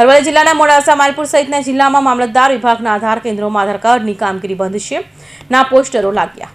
અરવલ્લી જિલ્લાના મોડાસા, માલપુર સહિતના જિલ્લામાં મામલતદાર વિભાગના આધાર કેન્દ્રોમાં આધાર કાર્ડની કામગીરી બંધ છે. ના પોસ્ટરો લાગ્યા.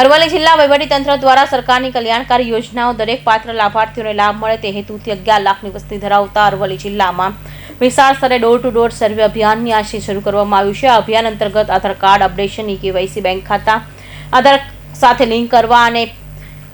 અરવલ્લી જિલ્લા વહીવટીતંત્ર દ્વારા સરકારની કલ્યાણકારી યોજનાઓ દરેક પાત્ર લાભાર્થીઓને લાભ મળે તે હેતુથી અગિયાર લાખની વસ્તી ધરાવતા અરવલ્લી જિલ્લામાં વિશાળ સ્તરે ડોર ટુ ડોર સર્વે અભિયાનની આશી શરૂ કરવામાં આવ્યું છે. આ અભિયાન અંતર્ગત Aadhaar card updation, E KYC bank ખાતા, આધાર સાથે લિંક કરવા અને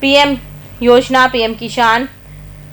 પીએમ યોજના, પીએમ કિસાન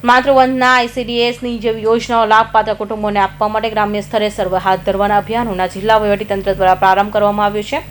માતૃવંદના આઈસીડીએસની જેવી યોજનાઓ લાભપાત્ર કુટુંબોને આપવા માટે ગ્રામ્ય સ્તરે સર્વે હાથ ધરવાના અભિયાનોના જિલ્લા વહીવટીતંત્ર દ્વારા પ્રારંભ કરવામાં આવ્યો છે.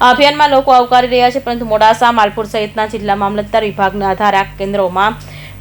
આ અભિયાનમાં લોકો આવકારી રહ્યા છે, પરંતુ મોડાસા, માલપુર સહિતના જિલ્લા મામલતદાર વિભાગના આધાર આ કેન્દ્રોમાં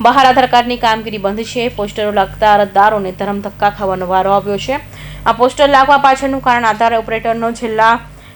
બહાર આધાર કાર્ડની કામગીરી બંધ છે. પોસ્ટરો લગતા અરજદારોને ધરમ ધક્કા ખાવાનો વારો આવ્યો છે. આ પોસ્ટર લાગવા પાછળનું કારણ આધાર ઓપરેટરનો છેલ્લા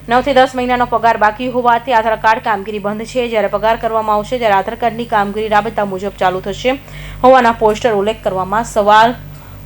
નવથી દસ મહિનાનો પગાર બાકી હોવાથી આધાર કાર્ડ કામગીરી બંધ છે. જ્યારે પગાર કરવામાં આવશે, ત્યારે આધાર કાર્ડની કામગીરી રાબેતા મુજબ ચાલુ થશે હોવાના પોસ્ટર ઉલ્લેખ કરવામાં સવાલ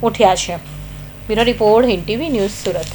ઉઠ્યા છે. Bureau report, Hind TV news Surat.